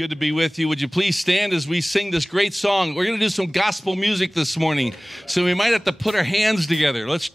Good to be with you. Would you please stand as we sing this great song? We're going to do some gospel music this morning, so we might have to put our hands together. Let's.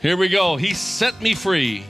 Here we go. He set me free.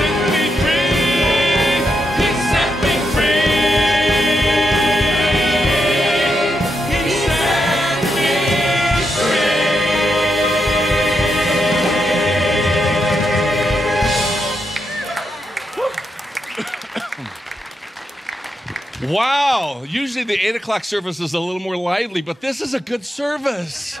Usually the 8 o'clock service is a little more lively, but this is a good service.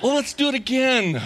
Well, let's do it again.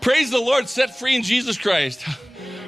Praise the Lord, set free in Jesus Christ.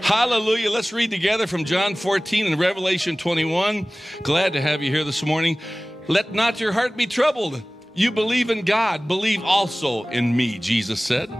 Hallelujah. Let's read together from John 14 and Revelation 21. Glad to have you here this morning. Let not your heart be troubled. You believe in God, believe also in me, Jesus said.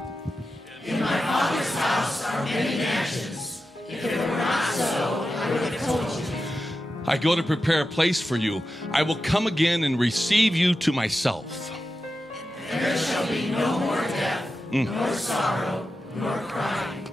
I go to prepare a place for you. I will come again and receive you to myself. There shall be no more death, mm. nor sorrow, nor crying.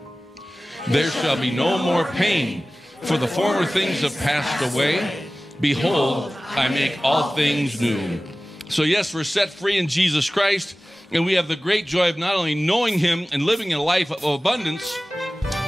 There, there shall be no more pain, for the former things have passed away. Behold, I make all things new. So, yes, we're set free in Jesus Christ, and we have the great joy of not only knowing Him and living a life of abundance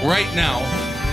right now,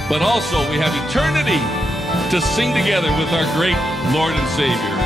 but also we have eternity to sing together with our great Lord and Savior.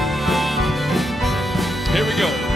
Here we go.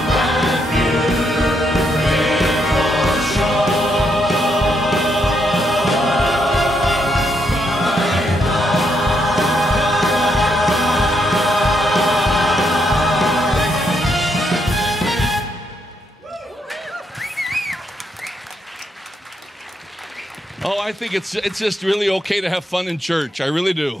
Oh, think it's it's just really okay to have fun in church. I really do.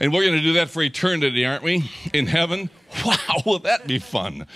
And we're going to do that for eternity, aren't we? In heaven. Wow, will that be fun?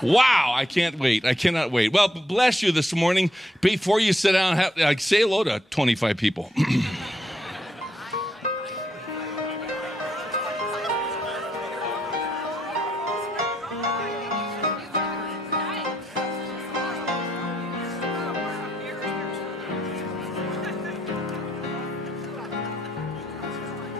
Wow, I can't wait. I cannot wait. Well, bless you this morning. Before you sit down, have, like, say hello to 25 people.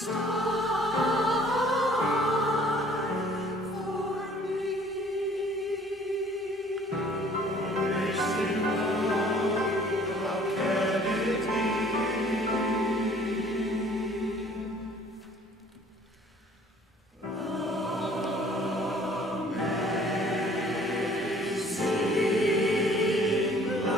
Should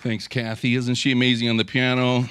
Thanks, Kathy. Isn't she amazing on the piano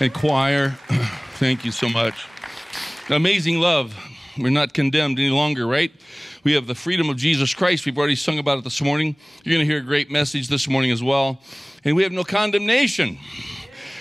and choir? Thank you so much. Amazing love. We're not condemned any longer, right? We have the freedom of Jesus Christ. We've already sung about it this morning. You're going to hear a great message this morning as well. And we have no condemnation.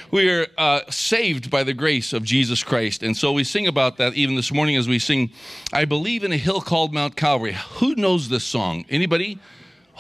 We are uh, saved by the grace of Jesus Christ. And so we sing about that even this morning as we sing, I believe in a hill called Mount Calvary. Who knows this song? Anybody?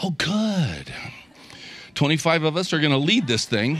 Oh, good. 25 of us are going to lead this thing.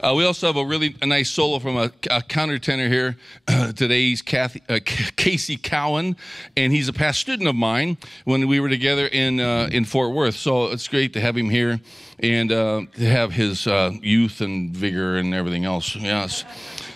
Uh, we also have a really a nice solo from a, a countertenor here uh, today. He's Kathy, uh, Casey Cowan, and he's a past student of mine when we were together in uh, in Fort Worth. So it's great to have him here and uh, to have his uh, youth and vigor and everything else. Yes.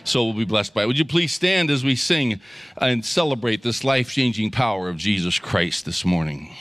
So we'll be blessed by it. Would you please stand as we sing and celebrate this life changing power of Jesus Christ this morning?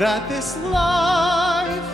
That this life,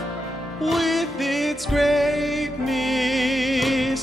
with its great mystery,